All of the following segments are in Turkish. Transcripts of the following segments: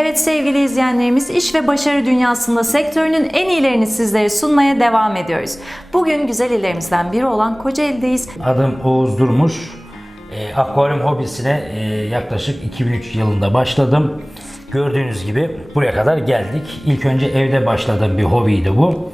Evet sevgili izleyenlerimiz iş ve başarı dünyasında sektörünün en iyilerini sizlere sunmaya devam ediyoruz. Bugün güzel illerimizden biri olan Kocaeli'deyiz. Adım Oğuz Durmuş. E, akvaryum hobisine e, yaklaşık 2003 yılında başladım. Gördüğünüz gibi buraya kadar geldik. İlk önce evde başladığım bir hobiydi bu.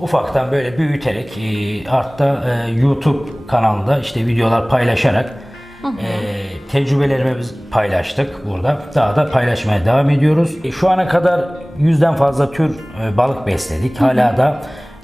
Ufaktan böyle büyüterek e, artta e, YouTube kanalında işte videolar paylaşarak e, tecrübelerimizi paylaştık burada. Daha da paylaşmaya devam ediyoruz. E, şu ana kadar yüzden fazla tür e, balık besledik. Hala da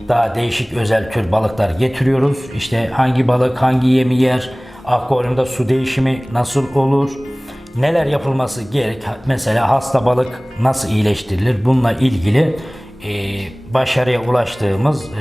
daha değişik özel tür balıklar getiriyoruz. İşte hangi balık hangi yemi yer, akvaryumda su değişimi nasıl olur, neler yapılması gerek. Mesela hasta balık nasıl iyileştirilir bununla ilgili e, başarıya ulaştığımız e,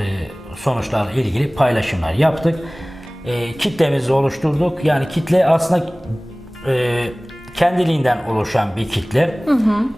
sonuçlarla ilgili paylaşımlar yaptık. E, kitlemizi oluşturduk. Yani kitle aslında e, kendiliğinden oluşan bir kitle.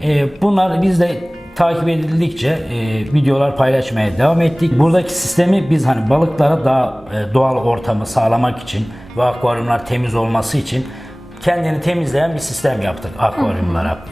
E, bunlar biz de takip edildikçe e, videolar paylaşmaya devam ettik. Buradaki sistemi biz hani balıklara daha e, doğal ortamı sağlamak için ve akvaryumlar temiz olması için kendini temizleyen bir sistem yaptık akvaryumlara.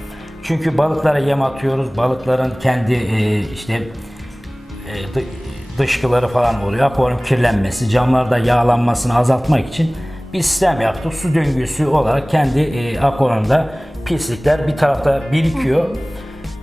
Çünkü balıklara yem atıyoruz. Balıkların kendi e, işte e, dışkıları falan oluyor. Akvaryum kirlenmesi, camlarda yağlanmasını azaltmak için bir sistem yaptık. Su döngüsü olarak kendi e, akvaryumda pislikler bir tarafta birikiyor.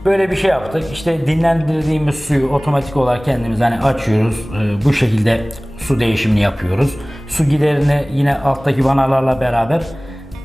Böyle bir şey yaptık. İşte dinlendirdiğimiz suyu otomatik olarak kendimiz hani açıyoruz. E, bu şekilde su değişimini yapıyoruz. Su giderini yine alttaki vanalarla beraber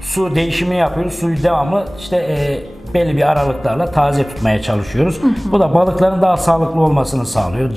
su değişimini yapıyoruz. Suyu devamlı işte e, belli bir aralıklarla taze tutmaya çalışıyoruz. Bu da balıkların daha sağlıklı olmasını sağlıyor.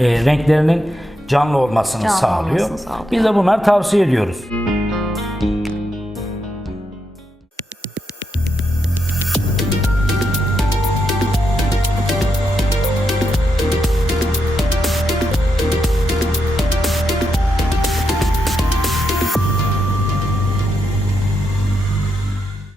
E, renklerinin canlı olmasını Canlı sağlıyor. olmasını sağlıyor. Biz de bunları tavsiye ediyoruz.